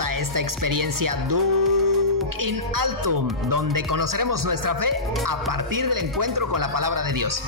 A esta experiencia Duke in Altum, donde conoceremos nuestra fe a partir del encuentro con la palabra de Dios.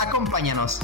Acompáñanos.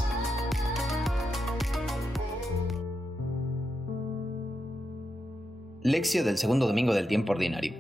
Lección del segundo domingo del tiempo ordinario.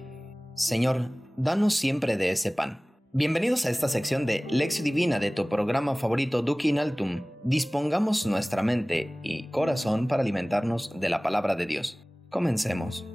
Señor, danos siempre de ese pan. Bienvenidos a esta sección de Lección Divina de tu programa favorito Duque in Altum. Dispongamos nuestra mente y corazón para alimentarnos de la palabra de Dios. Comencemos.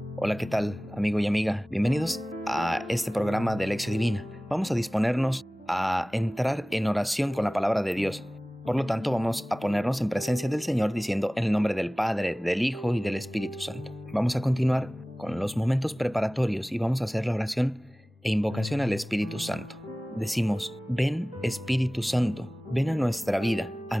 Hola, ¿qué tal, amigo y amiga? Bienvenidos a este programa de Lección Divina. Vamos a disponernos a entrar en oración con la palabra de Dios. Por lo tanto, vamos a ponernos en presencia del Señor diciendo en el nombre del Padre, del Hijo y del Espíritu Santo. Vamos a continuar con los momentos preparatorios y vamos a hacer la oración e invocación al Espíritu Santo. Decimos, ven Espíritu Santo, ven a nuestra vida, a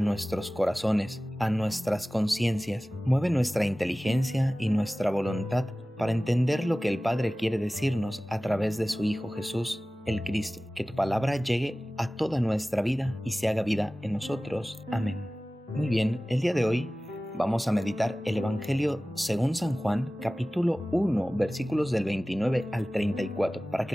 nuestros corazones, a nuestras conciencias, mueve nuestra inteligencia y nuestra voluntad para entender lo que el Padre quiere decirnos a través de su Hijo Jesús, el Cristo. Que tu palabra llegue a toda nuestra vida y se haga vida en nosotros. Amén. Muy bien, el día de hoy vamos a meditar el Evangelio según San Juan, capítulo 1, versículos del 29 al 34, para que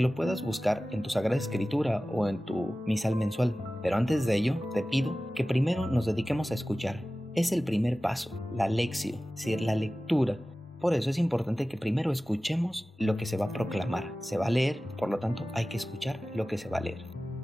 lo puedas buscar en tu Sagrada Escritura o en tu misal mensual. Pero antes de ello, te pido que primero nos dediquemos a escuchar. Es el primer paso, la lección, es decir, la lectura. Por eso es importante que primero escuchemos lo que se va a proclamar. Se va a leer, por lo tanto hay que escuchar lo que se va a leer.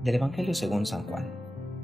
Del Evangelio según San Juan.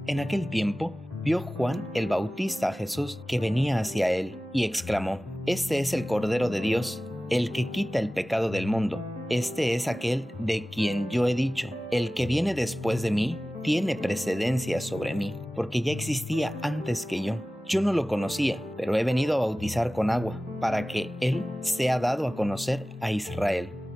En aquel tiempo, vio Juan el Bautista a Jesús que venía hacia él y exclamó, Este es el Cordero de Dios, el que quita el pecado del mundo. Este es aquel de quien yo he dicho, el que viene después de mí tiene precedencia sobre mí, porque ya existía antes que yo. Yo no lo conocía, pero he venido a bautizar con agua, para que Él sea dado a conocer a Israel.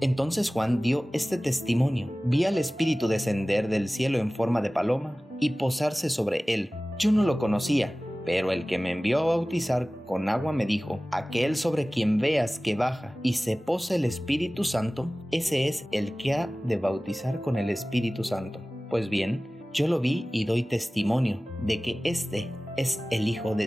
Entonces Juan dio este testimonio. Vi al Espíritu descender del cielo en forma de paloma y posarse sobre él. Yo no lo conocía, pero el que me envió a bautizar con agua me dijo, aquel sobre quien veas que baja y se posa el Espíritu Santo, ese es el que ha de bautizar con el Espíritu Santo. Pues bien, yo lo vi y doy testimonio de que este es el Hijo de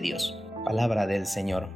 Dios. Palabra del Señor.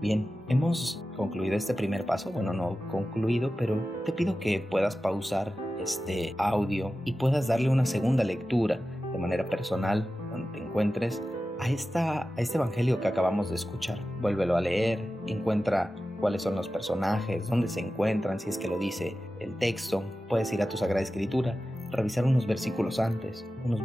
Bien, hemos concluido este primer paso, bueno, no concluido, pero te pido que puedas pausar este audio y puedas darle una segunda lectura de manera personal donde te encuentres a, esta, a este evangelio que acabamos de escuchar. Vuélvelo a leer, encuentra cuáles son los personajes, dónde se encuentran, si es que lo dice el texto. Puedes ir a tu Sagrada Escritura, revisar unos versículos antes, unos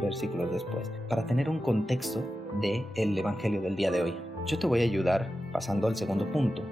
versículos después, para tener un contexto del el evangelio del día de hoy. Yo te voy a ayudar pasando al segundo punto,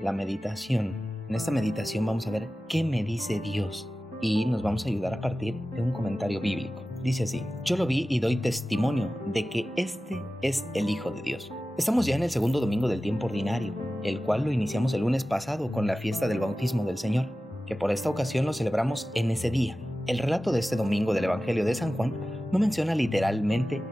la meditación. En esta meditación vamos a ver qué me dice Dios y nos vamos a ayudar a partir de un comentario bíblico. Dice así, yo lo vi y doy testimonio de que este es el Hijo de Dios. Estamos ya en el segundo domingo del tiempo ordinario, el cual lo iniciamos el lunes pasado con la fiesta del bautismo del Señor, que por esta ocasión lo celebramos en ese día. El relato de este domingo del Evangelio de San Juan no menciona literalmente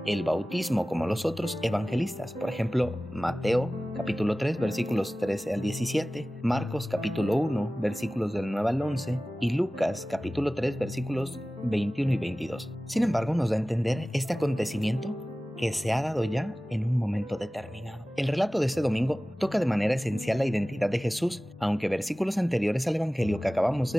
el bautismo como los otros evangelistas. Por ejemplo, Mateo capítulo 3 versículos 13 al 17, Marcos capítulo 1 versículos del 9 al 11 y Lucas capítulo 3 versículos 21 y 22. Sin embargo, nos da a entender este acontecimiento que se ha dado ya en un momento determinado. El relato de este domingo toca de manera esencial la identidad de Jesús, aunque versículos anteriores al Evangelio que acabamos de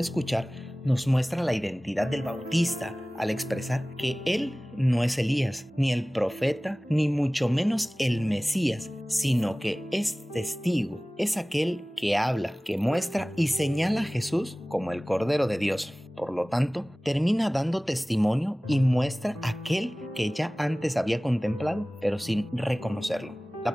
escuchar nos muestran la identidad del Bautista al expresar que Él no es Elías, ni el profeta, ni mucho menos el Mesías, sino que es testigo, es aquel que habla, que muestra y señala a Jesús como el Cordero de Dios. Por lo tanto, termina dando testimonio y muestra aquel que ya antes había contemplado, pero sin reconocerlo. La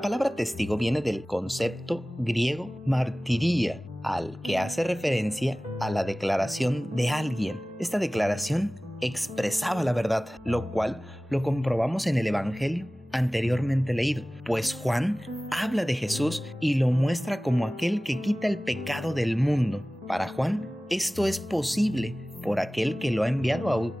palabra testigo viene del concepto griego martiría, al que hace referencia a la declaración de alguien. Esta declaración expresaba la verdad, lo cual lo comprobamos en el Evangelio anteriormente leído, pues Juan habla de Jesús y lo muestra como aquel que quita el pecado del mundo. Para Juan, esto es posible por aquel que lo ha enviado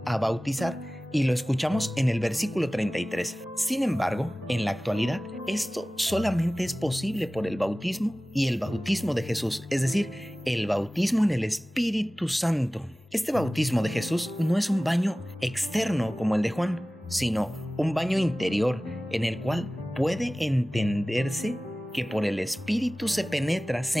a, bautizar y lo escuchamos en el versículo 33. Sin embargo, en la actualidad, esto solamente es posible por el bautismo y el bautismo de Jesús, es decir, el bautismo en el Espíritu Santo. Este bautismo de Jesús no es un baño externo como el de Juan, sino un baño interior en el cual puede entenderse que por el Espíritu se penetra, se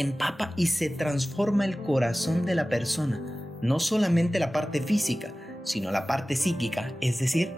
empapa y se transforma el corazón de la persona. No solamente la parte física, sino la parte psíquica, es decir,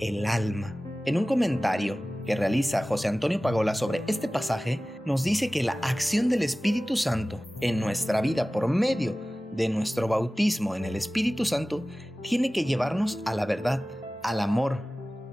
el alma. En un comentario que realiza José Antonio Pagola sobre este pasaje, nos dice que la acción del Espíritu Santo en nuestra vida por medio de nuestro bautismo en el Espíritu Santo tiene que llevarnos a la verdad, al amor,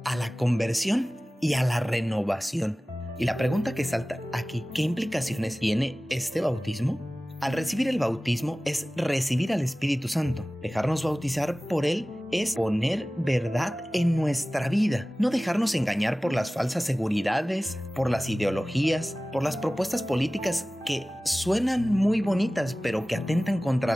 a la conversión y a la renovación. Y la pregunta que salta aquí, ¿qué implicaciones tiene este bautismo? Al recibir el bautismo es recibir al Espíritu Santo. Dejarnos bautizar por Él es poner verdad en nuestra vida, no dejarnos engañar por las falsas seguridades, por las ideologías, por las propuestas políticas que suenan muy bonitas pero que atentan contra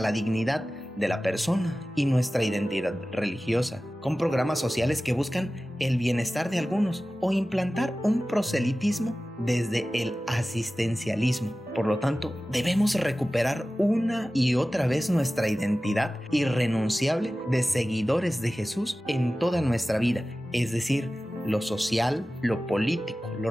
la dignidad de la persona y nuestra identidad religiosa, con programas sociales que buscan el bienestar de algunos o implantar un proselitismo desde el asistencialismo. Por lo tanto, debemos recuperar una y otra vez nuestra identidad irrenunciable de seguidores de Jesús en toda nuestra vida, es decir, lo social, lo político, lo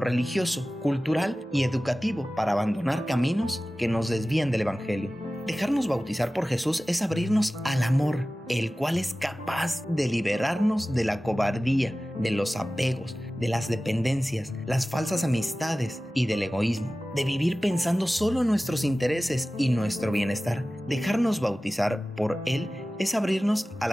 religioso, cultural y educativo para abandonar caminos que nos desvían del Evangelio. Dejarnos bautizar por Jesús es abrirnos al amor, el cual es capaz de liberarnos de la cobardía, de los apegos, de las dependencias, las falsas amistades y del egoísmo, de vivir pensando solo en nuestros intereses y nuestro bienestar. Dejarnos bautizar por Él es abrirnos al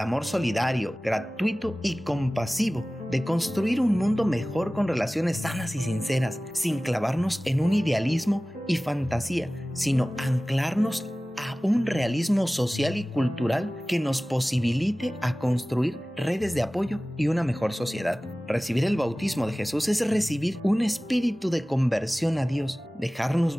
amor solidario, gratuito y compasivo de construir un mundo mejor con relaciones sanas y sinceras, sin clavarnos en un idealismo y fantasía, sino anclarnos a un realismo social y cultural que nos posibilite a construir redes de apoyo y una mejor sociedad. Recibir el bautismo de Jesús es recibir un espíritu de conversión a Dios. Dejarnos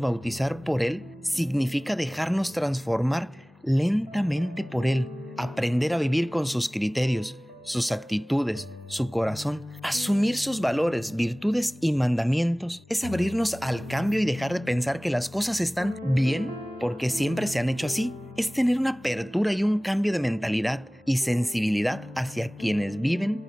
bautizar por Él significa dejarnos transformar lentamente por Él, aprender a vivir con sus criterios, sus actitudes, su corazón, asumir sus valores, virtudes y mandamientos, es abrirnos al cambio y dejar de pensar que las cosas están bien porque siempre se han hecho así. Es tener una apertura y un cambio de mentalidad y sensibilidad hacia quienes viven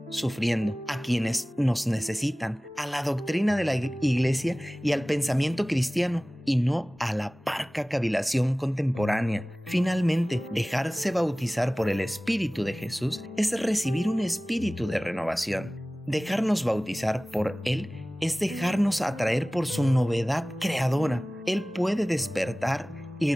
sufriendo, quienes nos necesitan, a la doctrina de la iglesia y al pensamiento cristiano y no a la parca cavilación contemporánea. Finalmente, dejarse bautizar por el Espíritu de Jesús es recibir un espíritu de renovación. Dejarnos bautizar por Él es dejarnos atraer por su novedad creadora. Él puede despertar y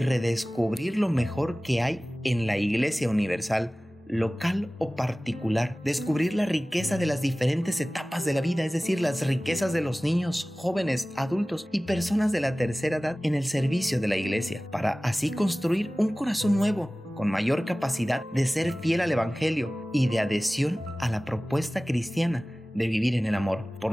redescubrir lo mejor que hay en la Iglesia Universal local o particular, descubrir la riqueza de las diferentes etapas de la vida, es decir, las riquezas de los niños, jóvenes, adultos y personas de la tercera edad en el servicio de la iglesia, para así construir un corazón nuevo, con mayor capacidad de ser fiel al Evangelio y de adhesión a la propuesta cristiana de vivir en el amor. Por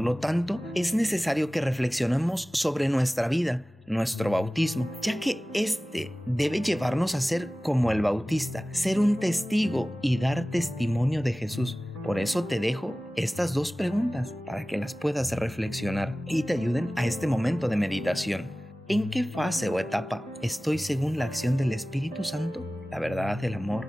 lo tanto, es necesario que reflexionemos sobre nuestra vida, nuestro bautismo, ya que este debe llevarnos a ser como el bautista, ser un testigo y dar testimonio de Jesús. Por eso te dejo estas dos preguntas para que las puedas reflexionar y te ayuden a este momento de meditación. ¿En qué fase o etapa estoy según la acción del Espíritu Santo? ¿La verdad, el amor,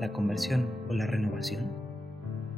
la conversión o la renovación?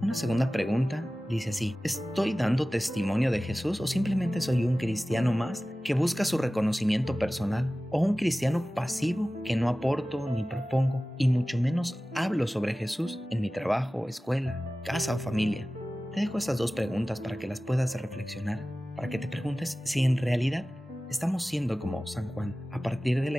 Una segunda pregunta dice así, ¿estoy dando testimonio de Jesús o simplemente soy un cristiano más que busca su reconocimiento personal? ¿O un cristiano pasivo que no aporto ni propongo y mucho menos hablo sobre Jesús en mi trabajo, escuela, casa o familia? Te dejo estas dos preguntas para que las puedas reflexionar, para que te preguntes si en realidad estamos siendo como San Juan a partir de la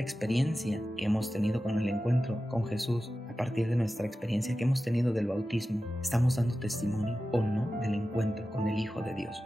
experiencia que hemos tenido con el encuentro con Jesús a partir de nuestra experiencia que hemos tenido del bautismo, ¿estamos dando testimonio o no del encuentro con el Hijo de Dios?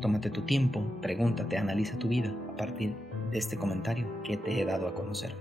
Tómate tu tiempo, pregúntate, analiza tu vida a partir de este comentario que te he dado a conocer.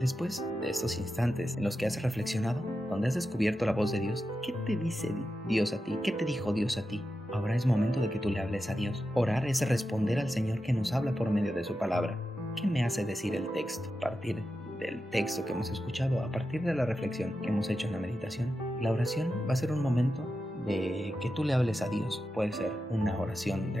Después de estos instantes en los que has reflexionado, donde has descubierto la voz de Dios, ¿qué te dice Dios a ti? ¿Qué te dijo Dios a ti? Ahora es momento de que tú le hables a Dios. Orar es responder al Señor que nos habla por medio de su palabra. ¿Qué me hace decir el texto? Partir del texto que hemos escuchado, a partir de la reflexión que hemos hecho en la meditación, la oración va a ser un momento de que tú le hables a Dios. Puede ser una oración de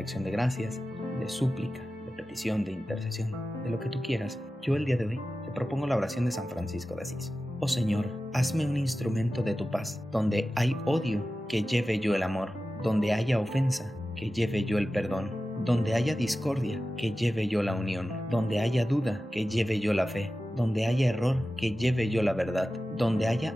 acción de gracias, de súplica, de petición, de intercesión, de lo que tú quieras. Yo el día de hoy te propongo la oración de San Francisco de Asís. Oh Señor, hazme un instrumento de tu paz. Donde hay odio, que lleve yo el amor. Donde haya ofensa, que lleve yo el perdón Donde haya discordia, que lleve yo la unión. Donde haya duda, que lleve yo la fe. Donde haya error, que lleve yo la verdad. Donde haya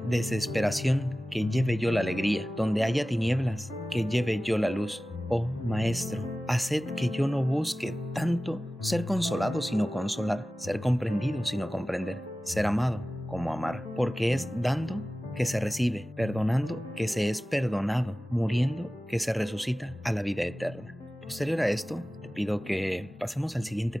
desesperación, que lleve yo la alegría. Donde haya tinieblas, que lleve yo la luz. Oh Maestro, haced que yo no busque tanto ser consolado sino consolar, ser comprendido sino comprender, ser amado como amar, porque es dando que se recibe, perdonando que se es perdonado, muriendo que se resucita a la vida eterna. Posterior a esto, te pido que pasemos al siguiente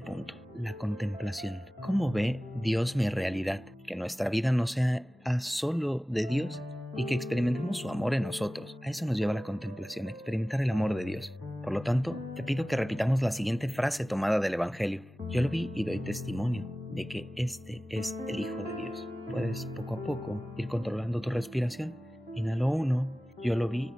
punto, la contemplación. ¿Cómo ve Dios mi realidad? Que nuestra vida no sea solo de Dios, y que experimentemos su amor en nosotros. A eso nos lleva la contemplación, experimentar el amor de Dios. Por lo tanto, te pido que repitamos la siguiente frase tomada del Evangelio. Yo lo vi y doy testimonio de que este es el Hijo de Dios. Puedes poco a poco ir controlando tu respiración. Inhalo uno, yo lo vi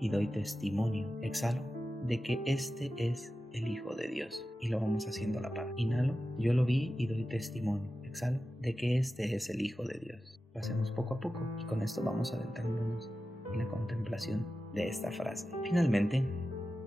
y doy testimonio. Exhalo de que este es el Hijo de Dios. Y lo vamos haciendo a la par. Inhalo, yo lo vi y doy testimonio. Exhalo de que este es el Hijo de Dios. Lo hacemos poco a poco y con esto vamos adentrándonos en la contemplación de esta frase. Finalmente,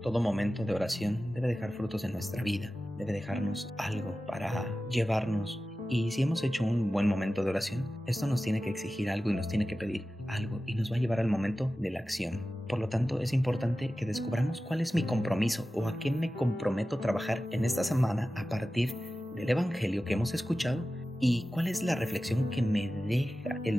todo momento de oración debe dejar frutos en nuestra vida, debe dejarnos algo para llevarnos. Y si hemos hecho un buen momento de oración, esto nos tiene que exigir algo y nos tiene que pedir algo y nos va a llevar al momento de la acción. Por lo tanto, es importante que descubramos cuál es mi compromiso o a qué me comprometo a trabajar en esta semana a partir del Evangelio que hemos escuchado ¿Y cuál es la reflexión que me deja el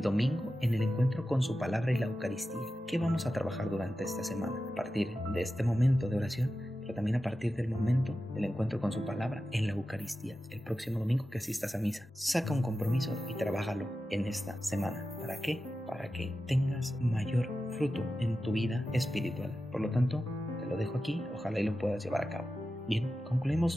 domingo en el encuentro con su palabra y la Eucaristía? ¿Qué vamos a trabajar durante esta semana? A partir de este momento de oración, pero también a partir del momento del encuentro con su palabra en la Eucaristía. El próximo domingo que asistas a misa, saca un compromiso y trabájalo en esta semana. ¿Para qué? Para que tengas mayor fruto en tu vida espiritual. Por lo tanto, te lo dejo aquí, ojalá y lo puedas llevar a cabo. Bien, concluimos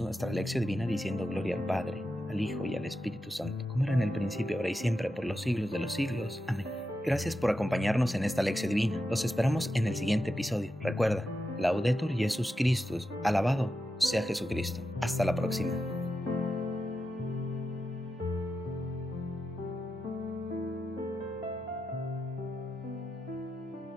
nuestra lección divina diciendo gloria al Padre, al Hijo y al Espíritu Santo, como era en el principio, ahora y siempre, por los siglos de los siglos. Amén. Gracias por acompañarnos en esta lección divina. Los esperamos en el siguiente episodio. Recuerda, Laudetur Jesus Christus, alabado sea Jesucristo. Hasta la próxima.